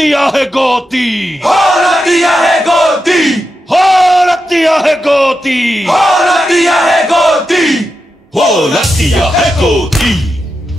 Horattia he goti! Horattia he goti! Horattia he goti! Horattia he goti! Horattia he goti!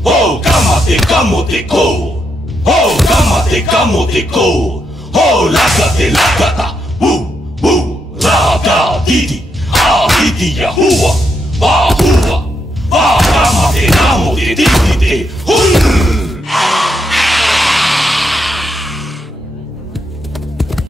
Ho kamate kamote ko! Ho kamate kamote ko! Ho lakate lakata! Hu hu raka didi! Ah didi yahua!